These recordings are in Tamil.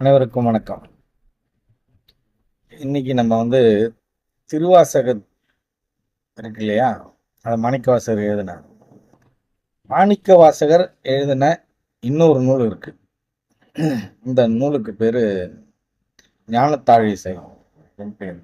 அனைவருக்கும் வணக்கம். இன்னைக்கு நம்ம வந்து திருவாசக இருக்கு இல்லையா? அது மாணிக்க வாசகர் எழுதின மாணிக்க வாசகர் எழுதின இன்னொரு நூல் இருக்கு. இந்த நூலுக்கு பேரு ஞானத்தாழிசை அப்படின்னு பேர்.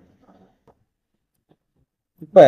இப்ப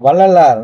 வள்ளலார்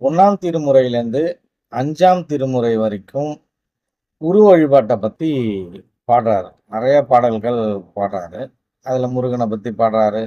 ஒன்னாம் திருமுறையிலேருந்து அஞ்சாம் திருமுறை வரைக்கும் உரு வழிபாட்டை பற்றி பாடுறாரு. நிறைய பாடல்கள் பாடுறாரு. அதில் முருகனை பற்றி பாடுறாரு.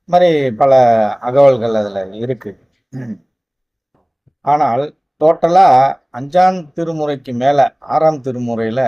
இது மாதிரி பல அகவல்கள் அதில் இருக்கு. ஆனால் டோட்டலாக அஞ்சாம் திருமுறைக்கு மேலே ஆறாம் திருமுறையில்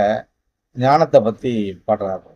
ஞானத்தை பற்றி பாடுறாரு.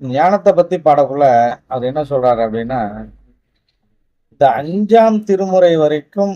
ஞானத்தை பற்றி பாடக்குள்ள அவர் என்ன சொல்கிறாரு அப்படின்னா இந்த அஞ்சாம் திருமுறை வரைக்கும்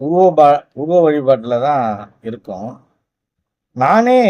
உருவ பா உருவ வழிபாட்டில் தான் இருக்கும். நானே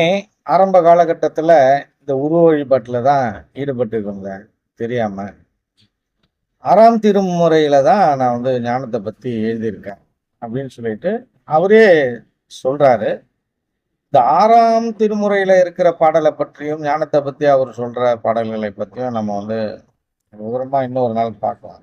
ஆரம்ப காலகட்டத்தில் இந்த உருவ வழிபாட்டில் தான் ஈடுபட்டு இருந்தேன். தெரியாம. ஆறாம் திருமுறையில் தான் நான் வந்து ஞானத்தை பற்றி எழுதியிருக்கேன் அப்படின்னு சொல்லிட்டு அவரே சொல்கிறாரு இந்த ஆறாம் திருமுறையில் இருக்கிற பாடலை பற்றியும் ஞானத்தை பற்றி அவர் சொல்கிற பாடல்களை பற்றியும் நம்ம வந்து விவரமாக இன்னொரு நாள் பார்க்கலாம்.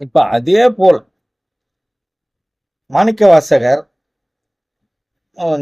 இப்போ அதே போல் மாணிக்க வாசகர்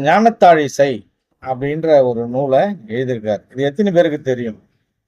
ஞானத்தாழிசை அப்படின்ற ஒரு நூலை எழுதியிருக்காரு. இது எத்தனை பேருக்கு தெரியும்?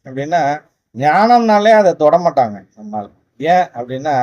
அப்படின்னா ஞானம்னாலே அதை தொட மாட்டாங்க நம்மால். ஏன் அப்படின்னா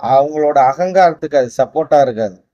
அவங்களோட அகங்காரத்துக்கு அது சப்போர்ட்டாக இருக்காது.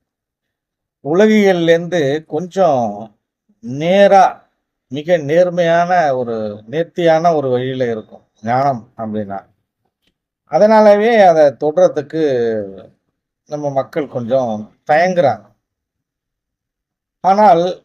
உலகியல்லேருந்து கொஞ்சம் நேராக மிக நேர்மையான ஒரு நேர்த்தியான ஒரு வழியில் இருக்கும் ஞானம் அப்படின்னா. அதனாலவே அதை தொடுறதுக்கு நம்ம மக்கள் கொஞ்சம் தயங்குறாங்க. ஆனால்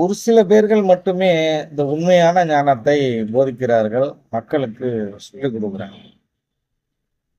ஒரு சில பேர்கள் மட்டுமே இந்த உண்மையான ஞானத்தை போதிக்கிறார்கள் மக்களுக்கு சொல்லிக் கொடுக்குறாங்க.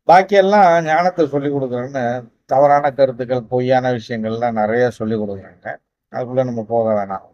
பாக்கியெல்லாம் ஞானத்தை சொல்லிக் கொடுக்குறேன்னு தவறான கருத்துக்கள் பொய்யான விஷயங்கள்லாம் நிறைய சொல்லிக் கொடுக்குறாங்க. அதுக்குள்ள நம்ம போக வேணாம்.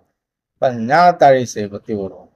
இப்போ ஞானத்தாழிசை பற்றி வருவோம்.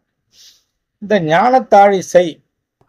இந்த ஞானத்தாழிசை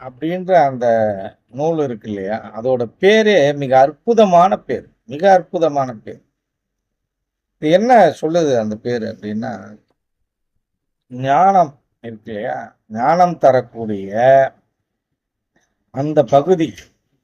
அப்படின்ற அந்த நூல் இருக்கு இல்லையா? அதோட பேரே மிக அற்புதமான பேர் மிக அற்புதமான பேர். இது என்ன சொல்லுது அந்த பேர் அப்படின்னா ஞானம் இருக்கு இல்லையா? ஞானம் தரக்கூடிய அந்த பகுதி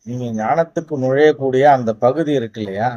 நீங்க ஞானத்துக்கு நுழையக்கூடிய அந்த பகுதி இருக்கு இல்லையா?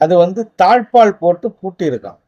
அது வந்து தாழ்பால் போட்டு பூட்டி இருக்கான்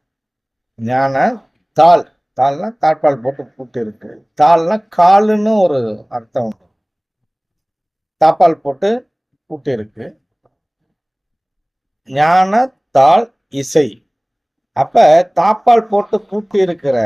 ஞான தாள் தாள்னா தாழ்பால் போட்டு பூட்டி இருக்கு தாள்னா காலுன்னு ஒரு அர்த்தம் உண்டு. தாப்பால் போட்டு பூட்டி இருக்கு ஞான தாள் இசை. அப்ப தாப்பால் போட்டு பூட்டி இருக்கிற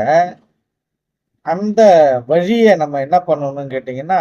அந்த வழியை நம்ம என்ன பண்ணணும்னு கேட்டிங்கன்னா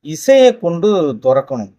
இசையை கொண்டு துறக்கணும்.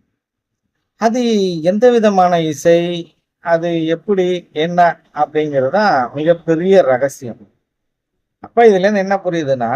அது எந்த விதமான இசை அது எப்படி என்ன அப்படிங்கிறது தான் மிகப்பெரிய ரகசியம். அப்போ இதுலேருந்து என்ன புரியுதுன்னா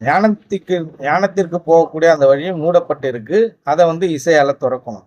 ஞானத்துக்கு ஞானத்திற்கு போகக்கூடிய அந்த வழியும் மூடப்பட்டு இருக்கு அதை வந்து இசையால் துறக்கணும்.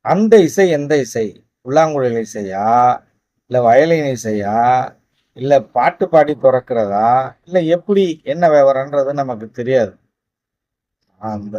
அந்த இசை எந்த இசை? புல்லாங்குழல் இசையா? இல்லை வயலின் இசையா? இல்லை பாட்டு பாடி பிறக்கிறதா? இல்லை எப்படி என்ன விவரன்றது நமக்கு தெரியாது. அந்த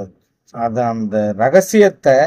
அது அந்த ரகசியத்தை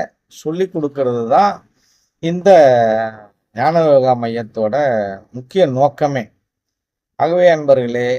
சொல்லி கொடுக்கறது தான் இந்த ஞான யோகா மையத்தோட முக்கிய நோக்கமே. ஆகவே அன்பர்களே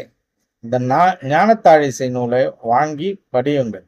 இந்த நா ஞானத்தாழிசை நூலை வாங்கி படியுங்கள்.